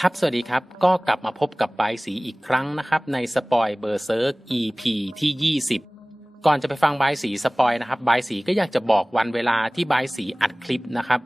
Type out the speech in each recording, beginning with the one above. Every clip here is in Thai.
ครับ สวัสดีครับ ก็กลับมาพบกับปายสีอีกครั้งนะครับ ในสปอยเบอร์เซิร์ก EP ที่ 20 ก่อนจะไปฟังบสีสปอยนะครับบสีก็อยากจะบอกวันเวลาที่บสีอัดคลิปนะครับ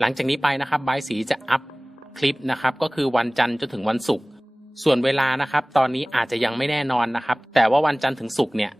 หลังจากนี้ไปนะครับบสีจะอัพคลิปนะครับ ก็คือวันจันทร์จนถึงวันศุกร์ ส่วนเวลานะครับ ตอนนี้อาจจะยังไม่แน่นอนนะครับ แต่ว่าวันจันทร์ถึงศุกร์เนี่ย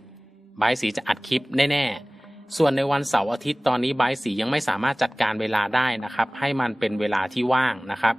บสีจะอัดคลิปแน่ๆ ส่วนในวันเสาร์อาทิตย์ตอนนี้ไบสียังไม่สามารถจัดการเวลาได้นะครับ ให้มันเป็นเวลาที่ว่างนะครับ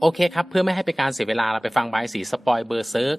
โอเคครับ เพื่อไม่ให้เป็นการเสียเวลาเราไปฟังไบสีสปอยเบอร์เซิร์ก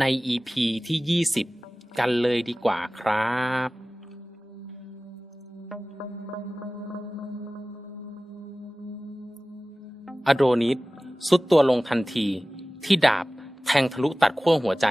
ใน EP ที่ 20 กันเลยดีกว่าครับอโดนิสสุดตัวลงทันที ที่ดาบแทงทะลุตัดขั้วหัวใจ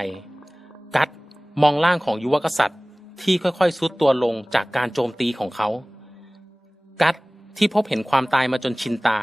กัดมองล่างของยุวกษัตริย์ ที่ค่อยๆสุดตัวลงจากการโจมตีของเขา กัดที่พบเห็นความตายมาจนชินตา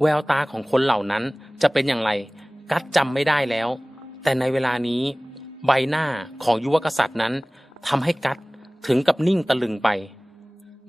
แววตาของคนเหล่านั้นจะเป็นอย่างไร กัดจำไม่ได้แล้ว แต่ในเวลานี้ ใบหน้าของยุวกษัตริย์นั้นทำให้กัดถึงกับนิ่งตะลึงไป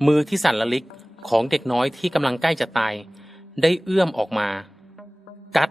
มือที่สั่นระลิกของเด็กน้อยที่กำลังใกล้จะตาย ได้เอื้อมออกมา กัด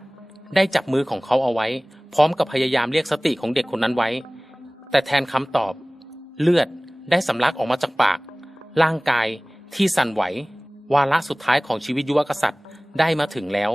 ได้จับมือของเขาเอาไว้ พร้อมกับพยายามเรียกสติของเด็กคนนั้นไว้ แต่แทนคำตอบ เลือดได้สำลักออกมาจากปาก ร่างกายที่สั่นไหว วาระสุดท้ายของชีวิตยุวกษัตริย์ได้มาถึงแล้ว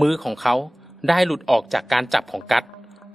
มือของเขาได้หลุดออกจากการจับของกัด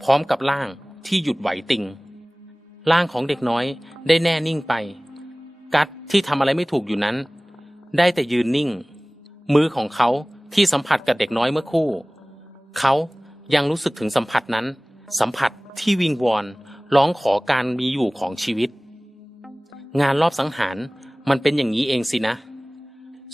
พร้อมกับร่างที่หยุดไหวติง ร่างของเด็กน้อยได้แน่นิ่งไป กัดที่ทำอะไรไม่ถูกอยู่นั้น ได้แต่ยืนนิ่ง มือของเขาที่สัมผัสกับเด็กน้อยเมื่อคู่ เขายังรู้สึกถึงสัมผัสนั้น สัมผัสที่วิงวอน ร้องขอการมีอยู่ของชีวิต งานรอบสังหารมันเป็นอย่างนี้เองสินะ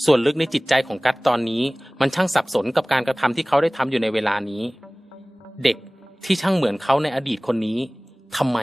ส่วนลึกในจิตใจของกัตตอนนี้ มันช่างสับสนกับการกระทำที่เขาได้ทำอยู่ในเวลานี้ เด็กที่ช่างเหมือนเขาในอดีตคนนี้ทำไม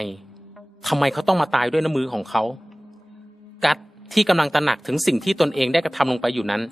ทำไมเขาต้องมาตายด้วยน้ำมือของเขา กัตที่กำลังตระหนักถึงสิ่งที่ตนเองได้กระทำลงไปอยู่นั้น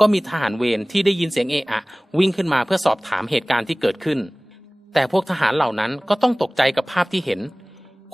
ก็มีทหารเวรที่ได้ยินเสียงเอะอะ วิ่งขึ้นมาเพื่อสอบถามเหตุการณ์ที่เกิดขึ้น แต่พวกทหารเหล่านั้นก็ต้องตกใจกับภาพที่เห็น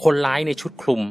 คนร้ายในชุดคลุม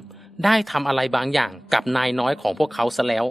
ได้ทำอะไรบางอย่างกับนายน้อยของพวกเขาซะแล้ว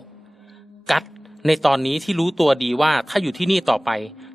กัตในตอนนี้ที่รู้ตัวดีว่าถ้าอยู่ที่นี่ต่อไป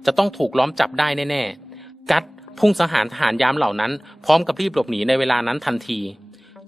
จะต้องถูกล้อมจับได้แน่ๆ กัตพุ่งสังหารทหารยามเหล่านั้น พร้อมกับรีบหลบหนีในเวลานั้นทันที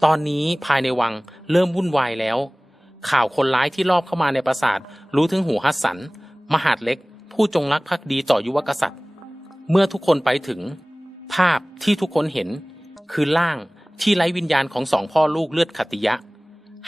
ตอนนี้ภายในวังเริ่มวุ่นวายแล้ว ข่าวคนร้ายที่ลอบเข้ามาในปราสาทรู้ถึงหูฮัสสัน มหาดเล็ก ผู้จงรักภักดีต่อยุวกษัตริย์ เมื่อทุกคนไปถึง ภาพที่ทุกคนเห็น คือร่าง ที่ไร้วิญญาณของสองพ่อลูกเลือดขัติยะ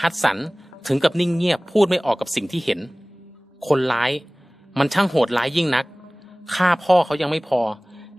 ฮัสสันถึงกับนิ่งเงียบพูดไม่ออกกับสิ่งที่เห็น คนร้าย มันช่างโหดร้ายยิ่งนักฆ่าพ่อเขายังไม่พอ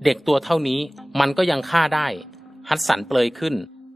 เด็กตัวเท่านี้มันก็ยังฆ่าได้ ฮัสสันเปลยขึ้น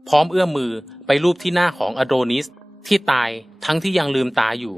พร้อมเอื้อมมือไปรูปที่หน้าของอโดนิส ที่ตายทั้งที่ยังลืมตาอยู่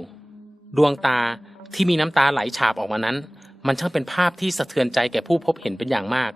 ดวงตาที่มีน้ำตาไหลฉาบออกมานั้น มันช่างเป็นภาพที่สะเทือนใจแก่ผู้พบเห็นเป็นอย่างมาก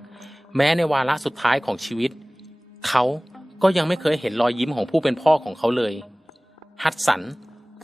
แม้ในวาระสุดท้ายของชีวิต เขา ก็ยังไม่เคยเห็นรอยยิ้มของผู้เป็นพ่อของเขาเลย ฮัตสัน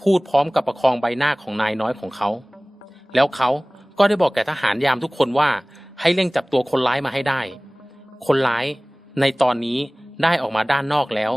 พูดพร้อมกับประคองใบหน้าของนายน้อยของเขา แล้วเขาก็ได้บอกแก่ทหารยามทุกคนว่าให้เร่งจับตัวคนร้ายมาให้ได้ คนร้ายในตอนนี้ได้ออกมาด้านนอกแล้ว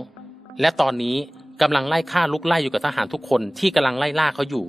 และตอนนี้กำลังไล่ฆ่าลุกไล่อยู่กับทหารทุกคนที่กำลังไล่ล่าเขาอยู่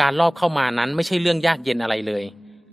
การลอบเข้ามานั้นไม่ใช่เรื่องยากเย็นอะไรเลย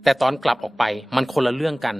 แต่ตอนกลับออกไปมันคนละเรื่องกัน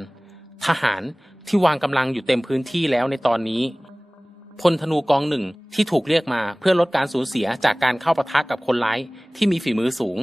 ทหารที่วางกำลังอยู่เต็มพื้นที่แล้วในตอนนี้ พลธนูกองหนึ่งที่ถูกเรียกมาเพื่อลดการสูญเสียจากการเข้าปะทะกับคนร้ายที่มีฝีมือสูง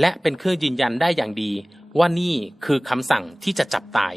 และเป็นเครื่องยืนยันได้อย่างดี ว่านี่คือคำสั่งที่จะจับตาย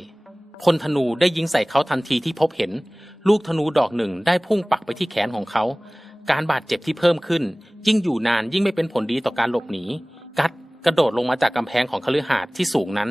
พลธนูได้ยิงใส่เขาทันทีที่พบเห็น ลูกธนูดอกหนึ่งได้พุ่งปักไปที่แขนของเขา การบาดเจ็บที่เพิ่มขึ้น ยิ่งอยู่นานยิ่งไม่เป็นผลดีต่อการหลบหนี กัดกระโดดลงมาจากกำแพงของคฤหาสน์ที่สูงนั้น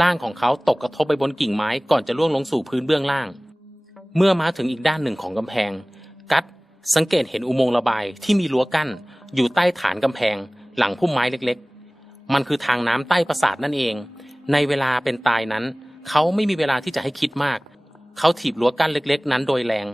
ร่างของเขาตกกระทบไปบนกิ่งไม้ก่อนจะล่วงลงสู่พื้นเบื้องล่าง เมื่อมาถึงอีกด้านหนึ่งของกำแพง กัดสังเกตเห็นอุโมงค์ระบายที่มีรั้วกั้น อยู่ใต้ฐานกำแพง หลังพุ่มไม้เล็กๆ มันคือทางน้ำใต้ปราสาทนั่นเอง ในเวลาเป็นตายนั้น เขาไม่มีเวลาที่จะให้คิดมาก เขาถีบรั้วกั้นเล็ก ๆ นั้นโดยแรง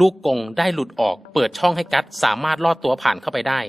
ลูกกงได้หลุดออก เปิดช่องให้กัดสามารถลอดตัวผ่านเข้าไปได้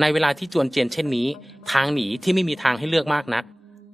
ในเวลาที่จวนเจียนเช่นนี้ ทางหนีที่ไม่มีทางให้เลือกมากนัก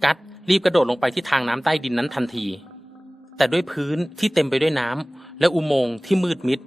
กัดรีบกระโดดลงไปที่ทางน้ำใต้ดินนั้นทันที แต่ด้วยพื้นที่เต็มไปด้วยน้ำและอุโมงค์ที่มืดมิด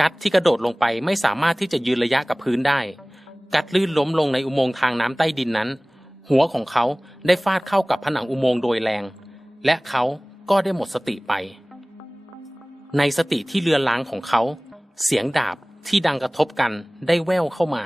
กัดที่กระโดดลงไปไม่สามารถที่จะยืนระยะกับพื้นได้ กัดลื่นล้มลงในอุโมงค์ทางน้ำใต้ดินนั้น หัวของเขาได้ฟาดเข้ากับผนังอุโมงค์โดยแรง และเขาก็ได้หมดสติไป ในสติที่เลือนลางของเขา เสียงดาบที่ดังกระทบกันได้แว่วเข้ามา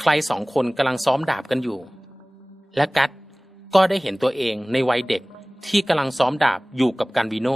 ใครสองคนกำลังซ้อมดาบกันอยู่ และกัตก็ได้เห็นตัวเองในวัยเด็ก ที่กำลังซ้อมดาบอยู่กับกันวิโน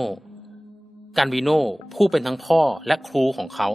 กันวิโนผู้เป็นทั้งพ่อและครูของเขา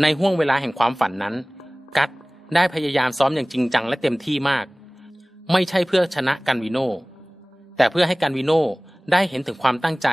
ในห่วงเวลาแห่งความฝันนั้น กัตได้พยายามซ้อมอย่างจริงจังและเต็มที่มาก ไม่ใช่เพื่อชนะกันวิโนแต่เพื่อให้กันวิโนได้เห็นถึงความตั้งใจ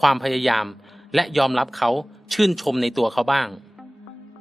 ความพยายาม และยอมรับเขาชื่นชมในตัวเขาบ้าง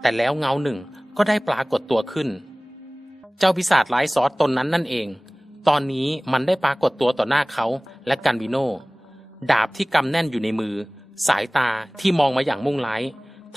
แต่แล้วเงาหนึ่งก็ได้ปรากฏตัวขึ้นเจ้าพิศาจร้ายซอสตนนั้นนั่นเอง ตอนนี้มันได้ปรากฏตัวต่อหน้าเขาและกันวิโนดาบที่กำแน่นอยู่ในมือ สายตาที่มองมาอย่างมุ่งร้าย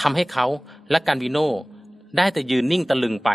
ทำให้เขาและกันวิโนได้แต่ยืนนิ่งตะลึงไป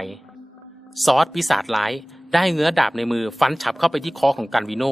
ซอสพิศาจร้ายได้เงื้อดาบในมือฟันฉับเข้าไปที่คอของกันวิโน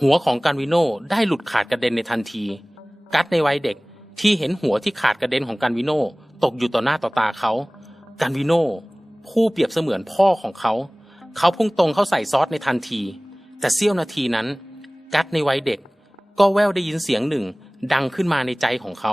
หัวของกันวิโนได้หลุดขาดกระเด็นในทันที กัดในวัยเด็กที่เห็นหัวที่ขาดกระเด็นของกันวิโนตกอยู่ต่อหน้าต่อตาเขา กันวิโนผู้เปรียบเสมือนพ่อของเขา เขาพุ่งตรงเข้าใส่ซอสในทันที แต่เสี้ยวนาทีนั้น กัดในวัยเด็ก ก็แววได้ยินเสียงหนึ่ง ดังขึ้นมาในใจของเขา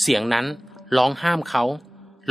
เสียงนั้นร้องห้ามเขา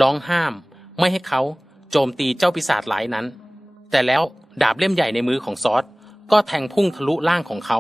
ร้องห้าม ไม่ให้เขาโจมตีเจ้าปีศาจหลายนั้น แต่แล้วดาบเล่มใหญ่ในมือของซอสก็แทงพุ่งทะลุล่างของเขา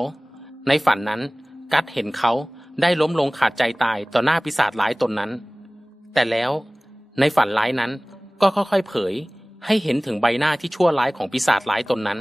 ในฝันนั้น กัดเห็นเขาได้ล้มลงขาดใจตายต่อหน้าปีศาจร้ายตนนั้น แต่แล้วในฝันร้ายนั้นก็ค่อยๆเผย ให้เห็นถึงใบหน้าที่ชั่วร้ายของปีศาจร้ายตนนั้น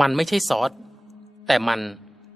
มันไม่ใช่ซอสแต่มัน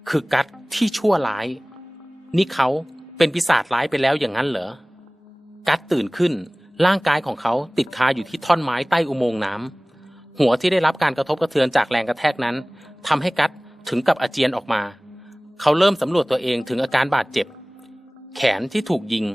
คือกัดที่ชั่วร้าย นี่เขาเป็นปีศาจร้ายไปแล้วอย่างนั้นเหรอ กัดตื่นขึ้น ร่างกายของเขาติดคาอยู่ที่ท่อนไม้ใต้อุโมงค์น้ำหัวที่ได้รับการกระทบกระเทือนจากแรงกระแทกนั้นทำให้กัดถึงกับอาเจียนออกมา เขาเริ่มสำรวจตัวเองถึงอาการบาดเจ็บ แขนที่ถูกยิง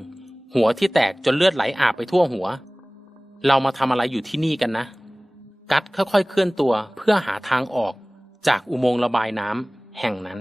หัวที่แตกจนเลือดไหลอาบไปทั่วหัว เรามาทำอะไรอยู่ที่นี่กันนะ กัดค่อยๆเคลื่อนตัวเพื่อหาทางออกจากอุโมงค์ระบายน้ำแห่งนั้น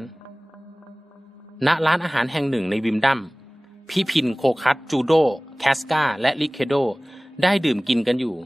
ณร้านอาหารแห่งหนึ่งในวิมดัมพี่พินโคคัตจูโด แคสกาและลิเคโด ได้ดื่มกินกันอยู่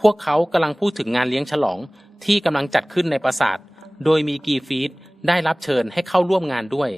พวกเขากำลังพูดถึงงานเลี้ยงฉลองที่กำลังจัดขึ้นในปราสาท โดยมีกีฟีดได้รับเชิญให้เข้าร่วมงานด้วย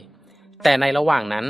แต่ในระหว่างนั้น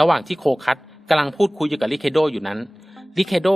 ระหว่างที่โคคัตกำลังพูดคุยอยู่กับลิเคโดอยู่นั้น ลิเคโด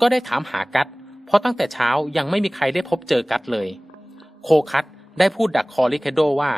ก็ได้ถามหากัตเพราะตั้งแต่เช้ายังไม่มีใครได้พบเจอกัตเลย โคคัตได้พูดดักคอลิเคโดว่า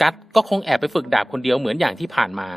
กัตก็คงแอบไปฝึกดาบคนเดียวเหมือนอย่างที่ผ่านมา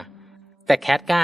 แต่แคทก้า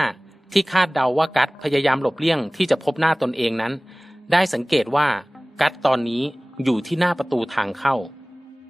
ที่คาดเดาว่ากัตพยายามหลบเลี่ยงที่จะพบหน้าตนเองนั้น ได้สังเกตว่ากัตตอนนี้อยู่ที่หน้าประตูทางเข้า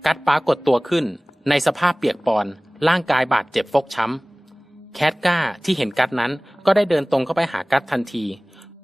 กัตปรากฏตัวขึ้น ในสภาพเปียกปอนร่างกายบาดเจ็บฟกช้ำแคทก้าที่เห็นกัตนั้นก็ได้เดินตรงเข้าไปหากัตทันที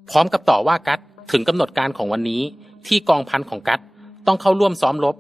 พร้อมกับต่อว่ากัต ถึงกำหนดการของวันนี้ที่กองพันของกัตต้องเข้าร่วมซ้อมรบ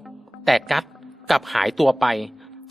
แต่กัตกลับหายตัวไป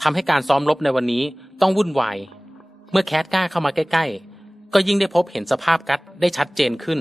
ทำให้การซ้อมรบในวันนี้ต้องวุ่นวาย เมื่อแคทก้าเข้ามาใกล้ๆ ก็ยิ่งได้พบเห็นสภาพกัตได้ชัดเจนขึ้น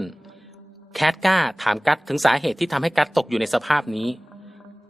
แคทก้าถามกัตถึงสาเหตุที่ทำให้กัตตกอยู่ในสภาพนี้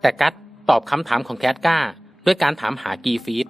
แต่กัตตอบคำถามของแคทก้าด้วยการถามหากีฟีด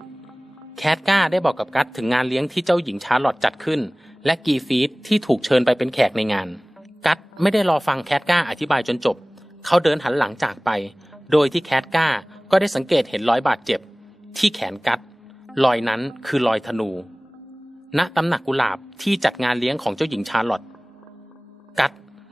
แคทก้าได้บอกกับกัตถึงงานเลี้ยงที่เจ้าหญิงชาร์ลอตจัดขึ้น และกีฟีดที่ถูกเชิญไปเป็นแขกในงาน กัตไม่ได้รอฟังแคทก้าอธิบายจนจบ เขาเดินหันหลังจากไป โดยที่แคทก้าก็ได้สังเกตเห็นรอยบาดเจ็บ ที่แขนกัตรอยนั้นคือรอยธนู ณตำหนักกุหลาบที่จัดงานเลี้ยงของเจ้าหญิงชาร์ลอตกัต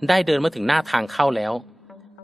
ได้เดินมาถึงหน้าทางเข้าแล้ว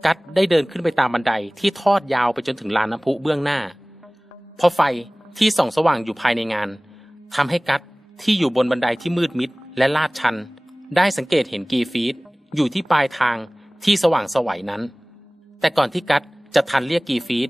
กัตได้เดินขึ้นไปตามบันไดที่ทอดยาวไปจนถึงลานน้ำพุเบื้องหน้าพราะไฟที่ส่องสว่างอยู่ภายในงานทำให้กัตที่อยู่บนบันไดที่มืดมิดและลาดชัน ได้สังเกตเห็นกีฟีด อยู่ที่ปลายทางที่สว่างสวัยนั้น แต่ก่อนที่กัตจะทันเรียกกีฟีด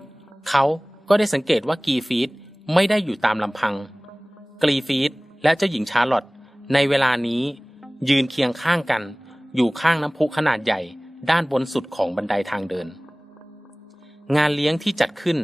เขาก็ได้สังเกตว่ากีฟีดไม่ได้อยู่ตามลำพัง กรีฟีดและเจ้าหญิงชาร์ลอตในเวลานี้ ยืนเคียงข้างกัน อยู่ข้างน้ำพุขนาดใหญ่ด้านบนสุดของบันไดทางเดิน งานเลี้ยงที่จัดขึ้น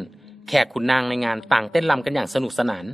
แขกขุนนางในงานต่างเต้นรำกันอย่างสนุกสนาน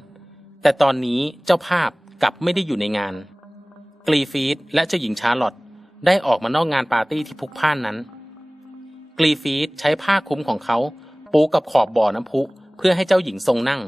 แต่ตอนนี้เจ้าภาพกลับไม่ได้อยู่ในงาน กรีฟีดและเจ้าหญิงชาร์ลอต ได้ออกมานอกงานปาร์ตี้ที่พุกพ่านนั้น กรีฟีดใช้ผ้าคลุมของเขา ปูกับขอบบ่อน้ำพุเพื่อให้เจ้าหญิงทรงนั่ง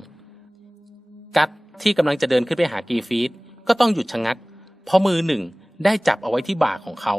กัตที่กำลังจะเดินขึ้นไปหากรีฟีดก็ต้องหยุดชะงัก เพราะมือหนึ่งได้จับเอาไว้ที่บ่าของเขา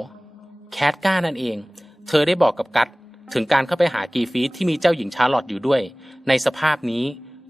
แคทก้านั่นเอง เธอได้บอกกับกัตถึงการเข้าไปหากีฟีดที่มีเจ้าหญิงชาร์ลอตอยู่ด้วย ในสภาพนี้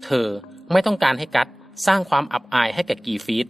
เธอไม่ต้องการให้กัตสร้างความอับอายให้แกับกีฟีด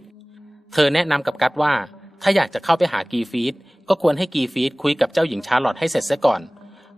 เธอแนะนำกับกัตว่า ถ้าอยากจะเข้าไปหากีฟีด ก็ควรให้กีฟีดคุยกับเจ้าหญิงชาร์ลอตให้เสร็จซะก่อน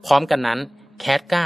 พร้อมกันนั้นแคทก้า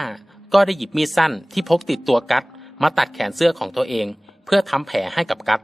ก็ได้หยิบมีดสั้นที่พกติดตัวกัตมาตัดแขนเสื้อของตัวเอง เพื่อทำแผลให้กับกัต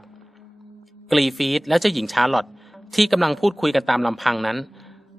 กรีฟีดและเจ้าหญิงชาร์ลอตที่กำลังพูดคุยกันตามลำพังนั้น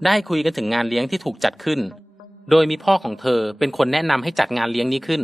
ได้คุยกันถึงงานเลี้ยงที่ถูกจัดขึ้น โดยมีพ่อของเธอเป็นคนแนะนำให้จัดงานเลี้ยงนี้ขึ้น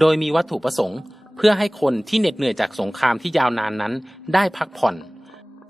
โดยมีวัตถุประสงค์ เพื่อให้คนที่เหน็ดเหนื่อยจากสงครามที่ยาวนานนั้นได้พักผ่อน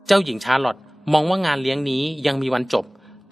เจ้าหญิงชาร์ลอต มองว่างานเลี้ยงนี้ยังมีวันจบ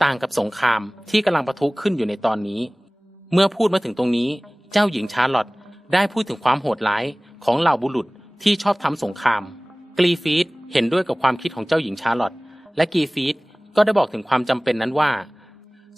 ต่างกับสงครามที่กำลังปะทุขึ้นอยู่ในตอนนี้ เมื่อพูดมาถึงตรงนี้ เจ้าหญิงชาร์ลอตได้พูดถึงความโหดร้ายของเหล่าบุรุษที่ชอบทำสงคราม กรีฟีดเห็นด้วยกับความคิดของเจ้าหญิงชาร์ลอตและกรีฟีดก็ได้บอกถึงความจำเป็นนั้นว่า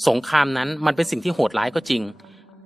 สงครามนั้นมันเป็นสิ่งที่โหดร้ายก็จริง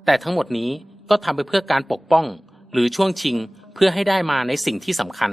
แต่ทั้งหมดนี้ก็ทำไปเพื่อการปกป้อง หรือช่วงชิงเพื่อให้ได้มาในสิ่งที่สำคัญ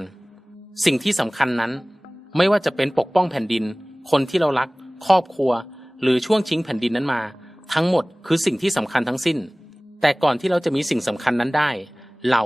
สิ่งที่สำคัญนั้น ไม่ว่าจะเป็นปกป้องแผ่นดิน คนที่เรารัก ครอบครัว หรือช่วงชิงแผ่นดินนั้นมา ทั้งหมดคือสิ่งที่สำคัญทั้งสิ้น แต่ก่อนที่เราจะมีสิ่งสำคัญนั้นได้ เรา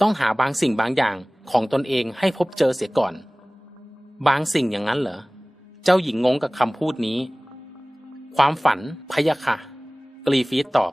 ต้องหาบางสิ่งบางอย่างของตนเองให้พบเจอเสียก่อน บางสิ่งอย่างนั้นเหรอ เจ้าหญิงงงกับคำพูดนี้ ความฝันพยาค่ะกรีฟีตอบ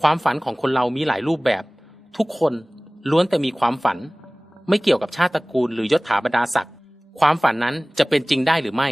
ความฝันของคนเรามีหลายรูปแบบ ทุกคนล้วนแต่มีความฝัน ไม่เกี่ยวกับชาติตระกูลหรือยศถาบรรดาศักดิ์ ความฝันนั้นจะเป็นจริงได้หรือไม่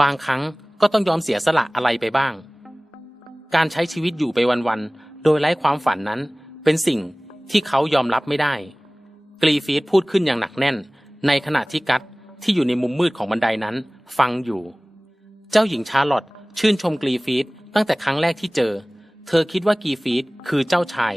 บางครั้งก็ต้องยอมเสียสละอะไรไปบ้าง การใช้ชีวิตอยู่ไปวันๆ โดยไร้ความฝันนั้น เป็นสิ่งที่เขายอมรับไม่ได้ กรีฟีดพูดขึ้นอย่างหนักแน่น ในขณะที่กัตที่อยู่ในมุมมืดของบันไดนั้น ฟังอยู่ เจ้าหญิงชาร์ลอตชื่นชมกรีฟีดตั้งแต่ครั้งแรกที่เจอ เธอคิดว่ากรีฟีดคือเจ้าชาย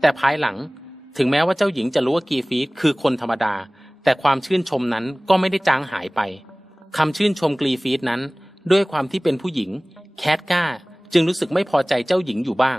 แต่ภายหลังถึงแม้ว่าเจ้าหญิงจะรู้ว่ากรีฟีดคือคนธรรมดา แต่ความชื่นชมนั้นก็ไม่ได้จางหายไปคำชื่นชมกรีฟีดนั้น ด้วยความที่เป็นผู้หญิง แคทก้าจึงรู้สึกไม่พอใจเจ้าหญิงอยู่บ้าง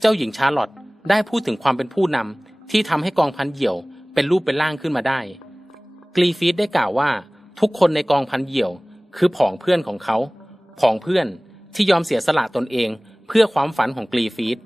เจ้าหญิงชาร์ลอตได้พูดถึงความเป็นผู้นำที่ทำให้กองพันเหี่ยวเป็นรูปเป็นร่างขึ้นมาได้ กรีฟีดได้กล่าวว่า ทุกคนในกองพันเหี่ยว คือผองเพื่อนของเขาผองเพื่อนที่ยอมเสียสละตนเอง เพื่อความฝันของกรีฟีด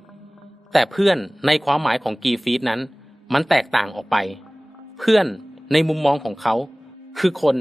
แต่เพื่อนในความหมายของกรีฟีดนั้น มันแตกต่างออกไป เพื่อน ในมุมมองของเขา คือคน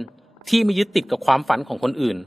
ที่ไม่ยึดติดกับความฝันของคนอื่น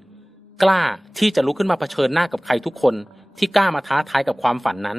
กล้าที่จะลุกขึ้นมาเผชิญหน้ากับใครทุกคนที่กล้ามาท้าทายกับความฝันนั้น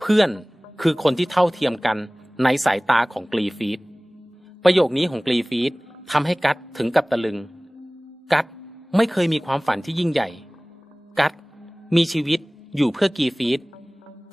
เพื่อนคือคนที่เท่าเทียมกันในสายตาของกรีฟีดประโยคนี้ของกรีฟีดทำให้กัตถึงกับตะลึง กัตไม่เคยมีความฝันที่ยิ่งใหญ่ กัตมีชีวิตอยู่เพื่อกีฟีด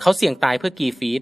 เขาเสี่ยงตายเพื่อกีฟีด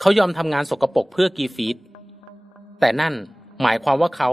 เขายอมทำงานสกปรกเพื่อกีฟีดแต่นั่น หมายความว่าเขา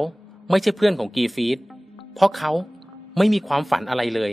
ไม่ใช่เพื่อนของกีฟีดเพราะเขาไม่มีความฝันอะไรเลย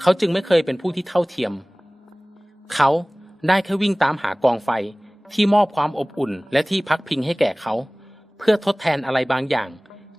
เขาจึงไม่เคยเป็นผู้ที่เท่าเทียม เขาได้แค่วิ่งตามหากองไฟที่มอบความอบอุ่นและที่พักพิงให้แก่เขา เพื่อทดแทนอะไรบางอย่าง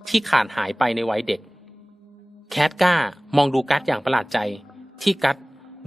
ที่ขาดหายไปในวัยเด็ก แคทก้ามองดูกัดอย่างประหลาดใจ ที่กัด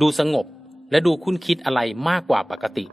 ดูสงบและดูคุ้นคิดอะไรมากกว่าปกติ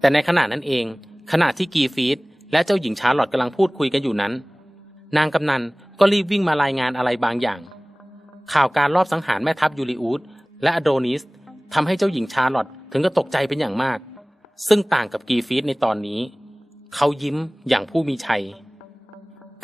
แต่ในขณะนั้นเอง ขณะที่กีฟีด และเจ้าหญิงชาร์ลอตกำลังพูดคุยกันอยู่นั้น นางกำนันก็รีบวิ่งมารายงานอะไรบางอย่าง ข่าวการรอบสังหารแม่ทัพยูริอูดและอโดนิสทำให้เจ้าหญิงชาร์ลอตถึงกับตกใจเป็นอย่างมาก ซึ่งต่างกับกีฟีดในตอนนี้ เขายิ้มอย่างผู้มีชัย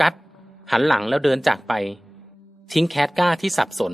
กัดหันหลังแล้วเดินจากไป ทิ้งแคทก้าที่สับสน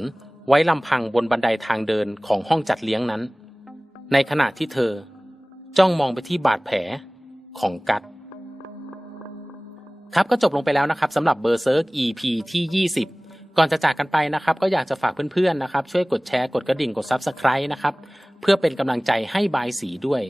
ไว้ลำพังบนบันไดทางเดินของห้องจัดเลี้ยงนั้น ในขณะที่เธอ จ้องมองไปที่บาดแผลของกัด ครับก็จบลงไปแล้วนะครับสำหรับเบอร์เซิร์ก EP ที่ 20 ก่อนจะจากกันไปนะครับ ก็อยากจะฝากเพื่อนๆนะครับ ช่วยกดแชร์กดกระดิ่งกด Subscribe นะครับ เพื่อเป็นกำลังใจให้บายสีด้วย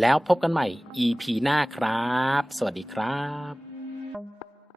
แล้วพบกันใหม่ EP หน้าครับ สวัสดีครับ